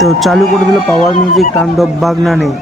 তো চালু করে দিল পাওয়ার মিউজিক তাণ্ডব বাগনা নেই।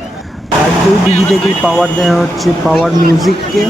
আর এই ডিজি থেকে পাওয়ার দেওয়া হচ্ছে পাওয়ার মিউজিককে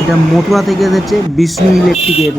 এটা মথুরা থেকে এসেছে বিষ্ণু ইলেকট্রিকের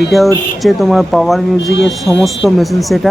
এইটা হচ্ছে তোমার পাওয়ার মিউজিকের সমস্ত মেশিন সেট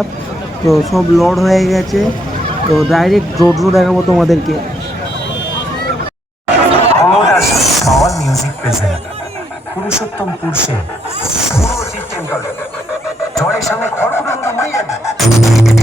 তো সব লোড হয়ে গেছে। তো ডাইরেক্ট রোডও দেখাবো তোমাদেরকে। পুরুষোত্তম পুরুষে পুরো সিস্টেম চলে। সামনে খড়গুলো উড়ে যাবে।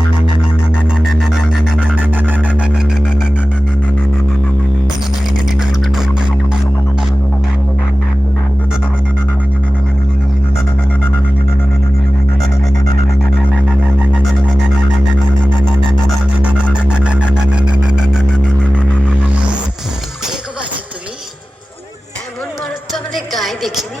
আমাদের গায়ে দেখিনি।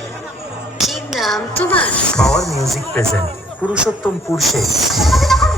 কি নাম তোমার? পাওয়ার মিউজিক প্রেজেন্ট পুরুষোত্তম পুরুষে। আমি তখন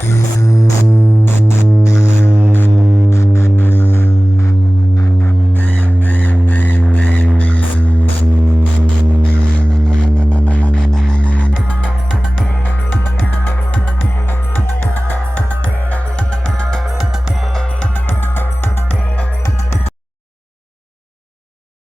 Mm-hmm.